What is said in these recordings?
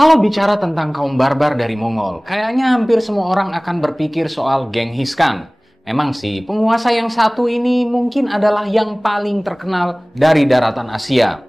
Kalau bicara tentang kaum barbar dari Mongol, kayaknya hampir semua orang akan berpikir soal Genghis Khan. Memang sih, penguasa yang satu ini mungkin adalah yang paling terkenal dari daratan Asia.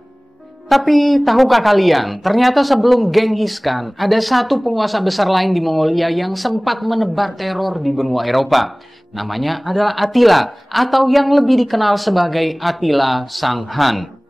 Tapi tahukah kalian, ternyata sebelum Genghis Khan, ada satu penguasa besar lain di Mongolia yang sempat menebar teror di benua Eropa. Namanya adalah Attila, atau yang lebih dikenal sebagai Attila Sang Han.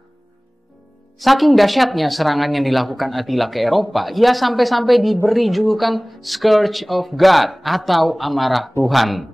Saking dahsyatnya serangan yang dilakukan Attila ke Eropa, ia sampai-sampai diberi julukan Scourge of God atau amarah Tuhan.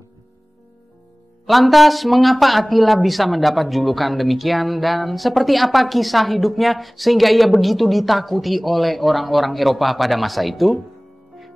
Lantas, mengapa Attila bisa mendapat julukan demikian dan seperti apa kisah hidupnya sehingga ia begitu ditakuti oleh orang-orang Eropa pada masa itu?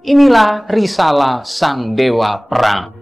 Inilah risalah Sang Dewa Perang.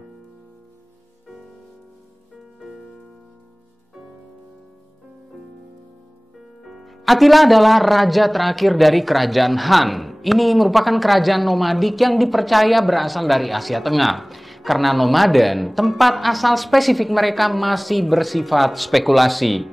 Attila adalah raja terakhir dari kerajaan Han. Ini merupakan kerajaan nomadik yang dipercaya berasal dari Asia Tengah. Karena nomaden, tempat asal spesifik mereka masih bersifat spekulasi.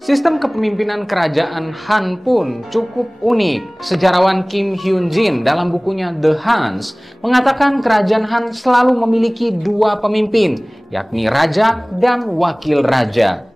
Sistem kepemimpinan kerajaan Han pun cukup unik. Sejarawan Kim Hyun Jin dalam bukunya The Hans mengatakan kerajaan Han selalu memiliki dua pemimpin, yakni raja dan wakil raja.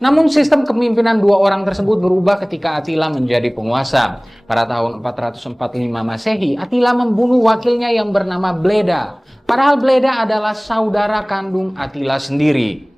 Namun sistem kepemimpinan dua orang tersebut berubah ketika Attila menjadi penguasa. Pada tahun 445 Masehi, Attila membunuh wakilnya yang bernama Bleda. Padahal Bleda adalah saudara kandung Attila sendiri.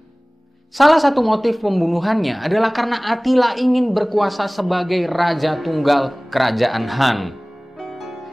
Salah satu motif pembunuhannya adalah karena Attila ingin berkuasa sebagai raja tunggal kerajaan Han.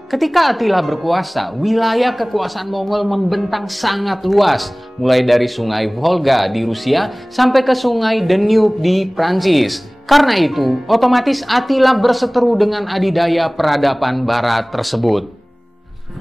Ketika Attila berkuasa, wilayah kekuasaan Mongol membentang sangat luas, mulai dari sungai Volga di Rusia sampai ke sungai Danube di Prancis. Karena itu, otomatis Attila berseteru dengan adidaya peradaban barat tersebut.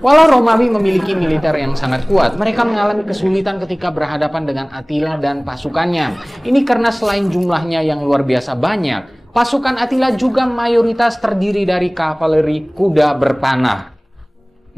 Walau Romawi memiliki militer yang sangat kuat, mereka mengalami kesulitan ketika berhadapan dengan Attila dan pasukannya. Ini karena selain jumlahnya yang luar biasa banyak, Pasukan Attila juga mayoritas terdiri dari kavaleri kuda berpanah.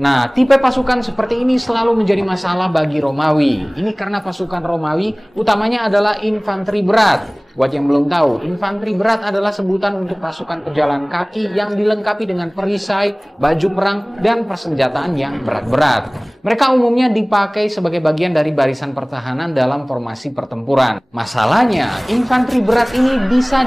Nah, tipe pasukan seperti ini selalu menjadi masalah bagi Romawi. Ini karena pasukan Romawi utamanya adalah infanteri berat. Buat yang belum tahu, infanteri berat adalah sebutan untuk pasukan pejalan kaki yang dilengkapi dengan perisai, baju perang, dan persenjataan yang berat-berat. Mereka umumnya dipakai sebagai bagian dari barisan pertahanan dalam formasi pertempuran. Masalahnya, infanteri berat ini bisa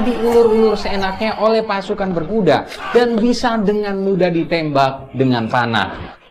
diulur-ulur seenaknya oleh pasukan berkuda dan bisa dengan mudah ditembak dengan panah.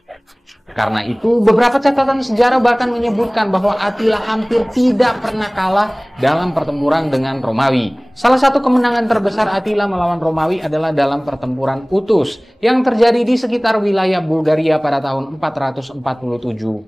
Karena itu, beberapa catatan sejarah bahkan menyebutkan bahwa Attila hampir tidak pernah kalah dalam pertempuran dengan Romawi. Salah satu kemenangan terbesar Attila melawan Romawi adalah dalam pertempuran Utus yang terjadi di sekitar wilayah Bulgaria pada tahun 447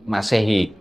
Masehi.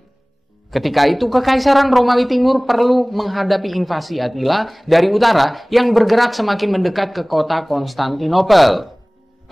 Ketika itu, Kekaisaran Romawi Timur perlu menghadapi invasi Attila dari utara yang bergerak semakin mendekat ke kota Konstantinopel.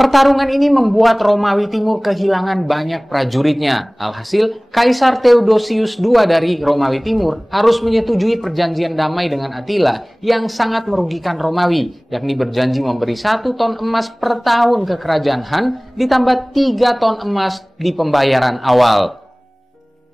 Pertarungan ini membuat Romawi Timur kehilangan banyak prajuritnya. Alhasil, Kaisar Theodosius II dari Romawi Timur harus menyetujui perjanjian damai dengan Attila yang sangat merugikan Romawi, yakni berjanji memberi satu ton emas per tahun ke kerajaan Han, ditambah tiga ton emas di pembayaran awal.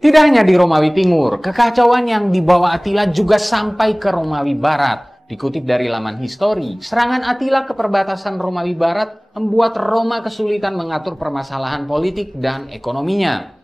Tidak hanya di Romawi Timur, kekacauan yang dibawa Attila juga sampai ke Romawi Barat. Dikutip dari laman histori, serangan Attila ke perbatasan Romawi Barat membuat Roma kesulitan mengatur permasalahan politik dan ekonominya.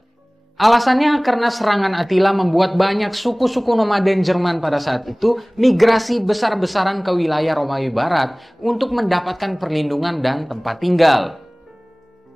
Alasannya karena serangan Attila membuat banyak suku-suku nomaden Jerman pada saat itu migrasi besar-besaran ke wilayah Romawi Barat untuk mendapatkan perlindungan dan tempat tinggal.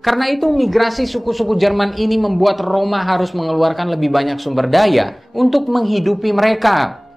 Karena itu migrasi suku-suku Jerman ini membuat Roma harus mengeluarkan lebih banyak sumber daya untuk menghidupi mereka.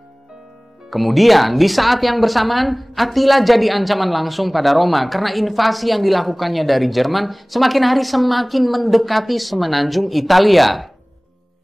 Kemudian, di saat yang bersamaan, Attila jadi ancaman langsung pada Roma karena invasi yang dilakukannya dari Jerman semakin hari semakin mendekati semenanjung Italia.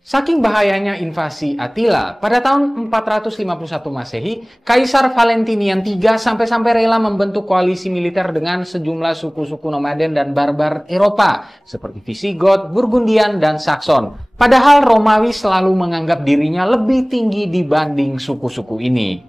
Saking bahayanya invasi Attila, pada tahun 451 Masehi, Kaisar Valentinian III sampai-sampai rela membentuk koalisi militer dengan sejumlah suku-suku nomaden dan barbar Eropa, seperti Visigoth, Burgundian, dan Saxon. Padahal Romawi selalu menganggap dirinya lebih tinggi dibanding suku-suku ini.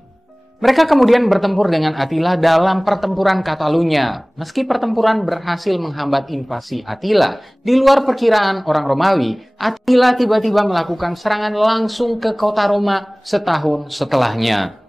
Mereka kemudian bertempur dengan Attila dalam pertempuran Katalunya. Meski pertempuran berhasil menghambat invasi Attila, di luar perkiraan orang Romawi, Attila tiba-tiba melakukan serangan langsung ke kota Roma setahun setelahnya.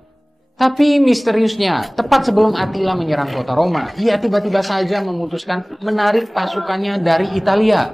Tapi misteriusnya, tepat sebelum Attila menyerang kota Roma, ia tiba-tiba saja memutuskan menarik pasukannya dari Italia.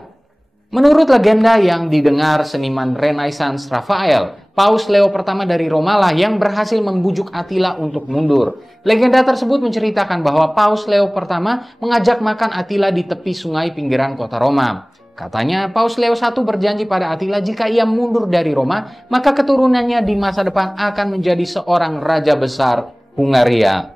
Menurut legenda yang didengar seniman Renaissance Rafael, Paus Leo pertama dari Roma lah yang berhasil membujuk Attila untuk mundur. Legenda tersebut menceritakan bahwa Paus Leo pertama mengajak makan Attila di tepi sungai pinggiran kota Roma. Katanya Paus Leo I berjanji pada Attila jika ia mundur dari Roma, maka keturunannya di masa depan akan menjadi seorang raja besar Hungaria.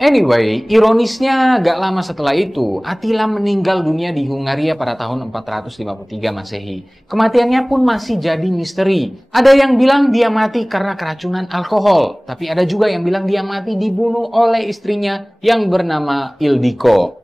Anyway, ironisnya gak lama setelah itu, Attila meninggal dunia di Hungaria pada tahun 453 Masehi. Kematiannya pun masih jadi misteri. Ada yang bilang dia mati karena keracunan alkohol, tapi ada juga yang bilang dia mati dibunuh oleh istrinya yang bernama Ildiko.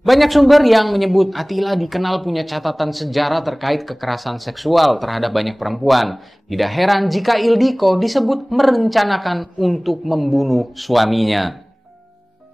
Banyak sumber yang menyebut Attila dikenal punya catatan sejarah terkait kekerasan seksual terhadap banyak perempuan. Tidak heran jika Ildiko disebut merencanakan untuk membunuh suaminya.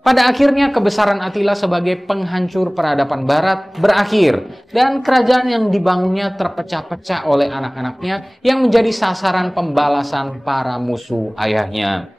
Pada akhirnya kebesaran Attila sebagai penghancur peradaban barat berakhir dan kerajaan yang dibangunnya terpecah-pecah oleh anak-anaknya yang menjadi sasaran pembalasan para musuh ayahnya.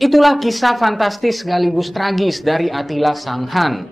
Itulah kisah fantastis sekaligus tragis dari Attila Sanghan.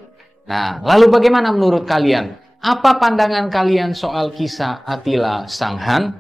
Nah, lalu bagaimana menurut kalian? Apa pandangan kalian soal kisah Attila Sanghan?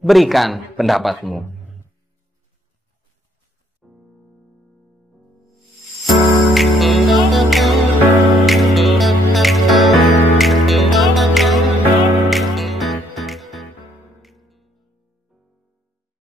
Berikan pendapatmu.